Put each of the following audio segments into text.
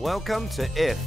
Welcome to If.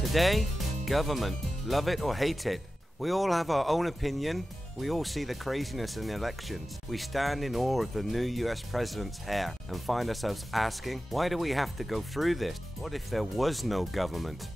Today, government. Love it or hate it. We all have our own opinion. We all see the craziness in the elections. We stand in awe of the new US president's hair and find ourselves asking, why do we have to go through this? What if there was no government?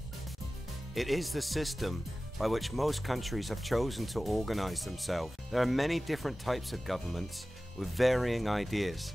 It is the system by which most countries have chosen to organize themselves. There are many different types of governments with varying ideas.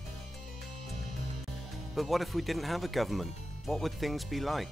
But what if we didn't have a government? What would things be like?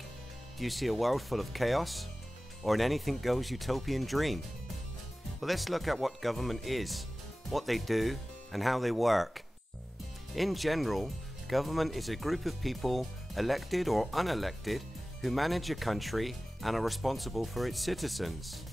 Do you see a world full of chaos? Or an anything goes utopian dream? Well, let's look at what government is, what they do, and how they work. In general, government is a group of people, elected or unelected, who manage a country and are responsible for its citizens.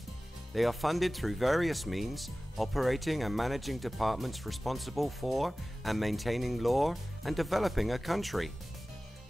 They are funded through various means, operating and managing departments responsible for and maintaining law and developing a country.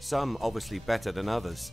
Some obviously better than others.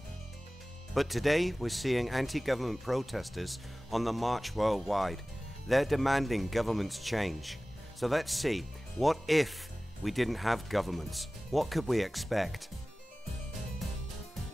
But today we're seeing anti-government protesters on the march worldwide. They're demanding governments change. So let's see, what if we didn't have governments? What could we expect?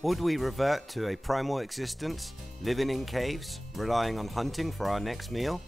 Would we revert to a primal existence, living in caves, relying on hunting for our next meal?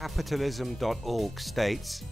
Capitalism.org states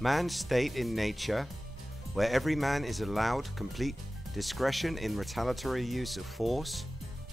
Man's state in nature, where every man is allowed complete discretion in retaliatory use of force,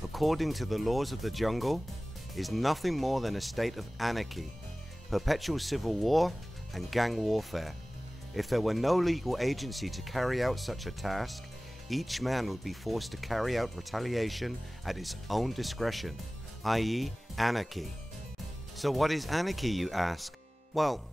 according to the laws of the jungle, is nothing more than a state of anarchy, perpetual civil war, and gang warfare. If there were no legal agency to carry out such a task, each man would be forced to carry out retaliation at his own discretion, i.e., anarchy. So, what is anarchy, you ask? Well,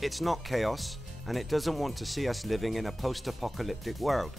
it's not chaos, and it doesn't want to see us living in a post apocalyptic world.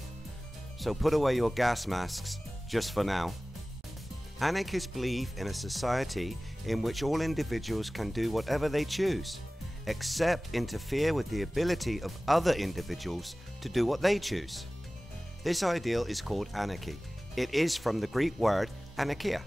So, put away your gas masks, just for now. Anarchists believe in a society in which all individuals can do whatever they choose, except interfere with the ability of other individuals to do what they choose. This ideal is called anarchy. It is from the Greek word anarchia,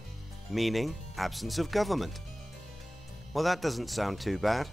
meaning absence of government. Well, that doesn't sound too bad.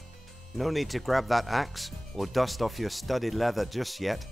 No need to grab that axe or dust off your studded leather just yet.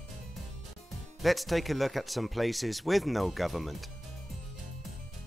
Let's take a look at some places with no government.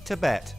Tibet.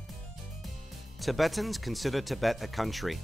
Tibetans consider Tibet a country.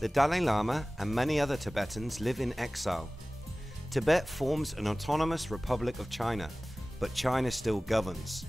The Dalai Lama and many other Tibetans live in exile. Tibet forms an autonomous Republic of China, but China still governs.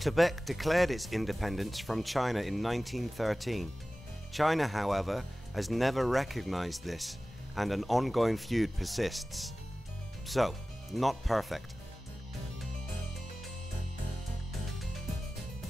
Tibet declared its independence from China in 1913. China, however, has never recognized this, and an ongoing feud persists. So, not perfect.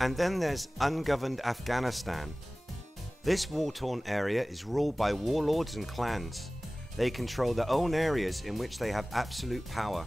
And then there's ungoverned Afghanistan. This war torn area is ruled by warlords and clans. They control their own areas in which they have absolute power.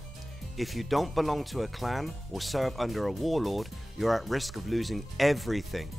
If you don't belong to a clan or serve under a warlord, you're at risk of losing everything.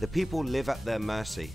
The people live at their mercy.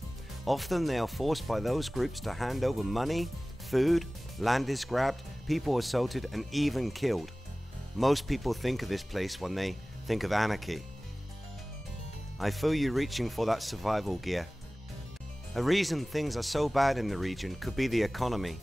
Often they are forced by those groups to hand over money, food, land is grabbed, people assaulted, and even killed. Most people think of this place when they think of anarchy. I feel you reaching for that survival gear. A reason things are so bad in the region could be the economy.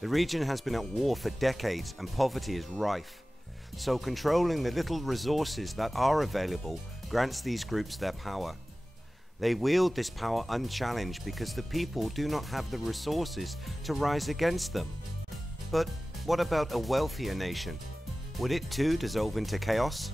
The region has been at war for decades and poverty is rife. So controlling the little resources that are available grants these groups their power. They wield this power unchallenged because the people do not have the resources to rise against them. But what about a wealthier nation? Would it too dissolve into chaos?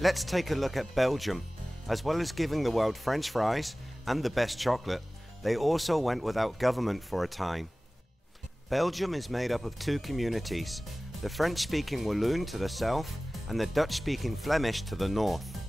Let's take a look at Belgium. As well as giving the world french fries and the best chocolate, they also went without government for a time. Belgium is made up of two communities, the French speaking Walloon to the south and the Dutch speaking Flemish to the north.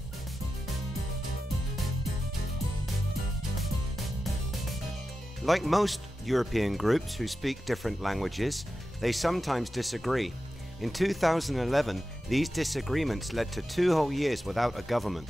Like most European groups who speak different languages, they sometimes disagree. In 2011, these disagreements led to two whole years without a government.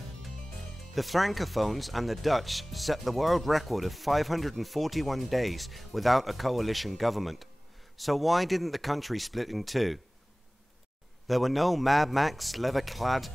The Francophones and the Dutch set the world record of 541 days without a coalition government. So why didn't the country split in two? There were no Mad Max, leather-clad,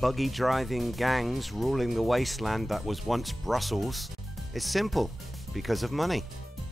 buggy-driving gangs ruling the wasteland that was once Brussels. It's simple, because of money.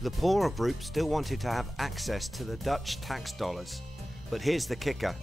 The poorer group still wanted to have access to the Dutch tax dollars. But here's the kicker,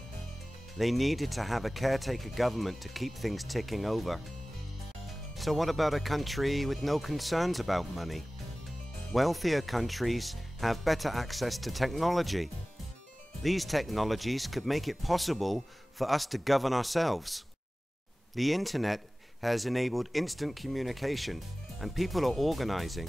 They needed to have a caretaker government to keep things ticking over. So, what about a country with no concerns about money? Wealthier countries have better access to technology. These technologies could make it possible for us to govern ourselves. The internet has enabled instant communication and people are organizing.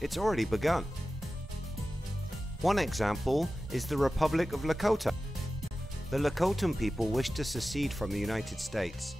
It's already begun. One example is the Republic of Lakota. The Lakotan people wish to secede from the United States.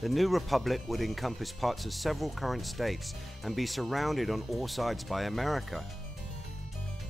The new republic would encompass parts of several current states and be surrounded on all sides by America.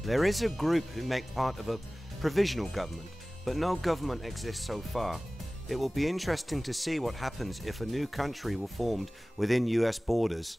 There is a group who make part of a provisional government, but no government exists so far. It will be interesting to see what happens if a new country were formed within US borders.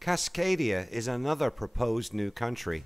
Cascadia is another proposed new country.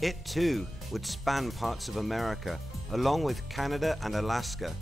It too would span parts of America, along with Canada and Alaska.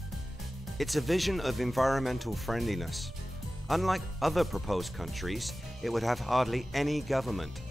It's a vision of environmental friendliness. Unlike other proposed countries, it would have hardly any government.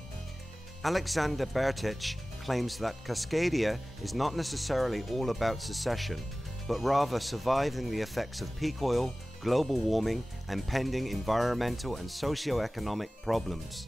Alexander Baretich claims that Cascadia is not necessarily all about secession, but rather surviving the effects of peak oil, global warming, and pending environmental and socio-economic problems.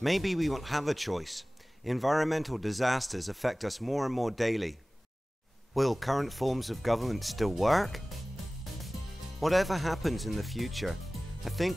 Maybe we won't have a choice. Environmental disasters affect us more and more daily. Will current forms of government still work? Whatever happens in the future, I think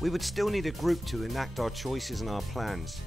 we would still need a group to enact our choices and our plans.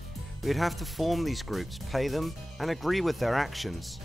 We'd have to form these groups, pay them, and agree with their actions.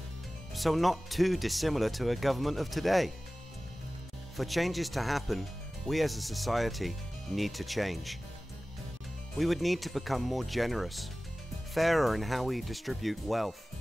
So not too dissimilar to a government of today. For changes to happen, we as a society need to change. We would need to become more generous, fairer in how we distribute wealth.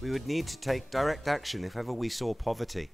We would need to take direct action if ever we saw poverty.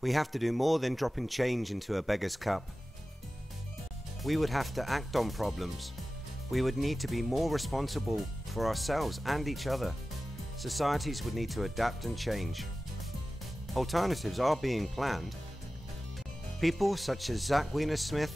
We have to do more than dropping change into a beggar's cup. We would have to act on problems. We would need to be more responsible for ourselves and each other. Societies would need to adapt and change. Alternatives are being planned. People such as Zach Weinersmith,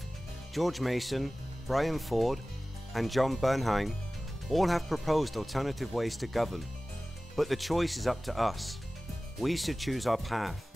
George Mason, Brian Ford, and John Burnheim all have proposed alternative ways to govern. But the choice is up to us. We should choose our path.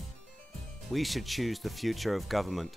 We should choose the future of government.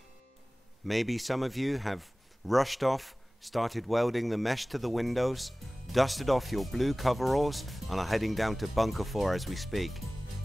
Maybe some of you have rushed off, started welding the mesh to the windows, dusted off your blue coveralls, and are heading down to Bunker 4 as we speak.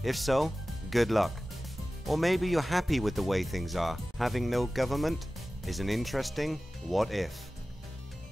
If so, good luck. Or maybe you're happy with the way things are. Having no government is an interesting what if.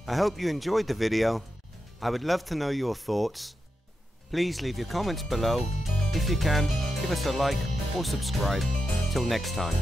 I hope you enjoyed the video. I would love to know your thoughts. Please leave your comments below. If you can, give us a like or subscribe. Till next time.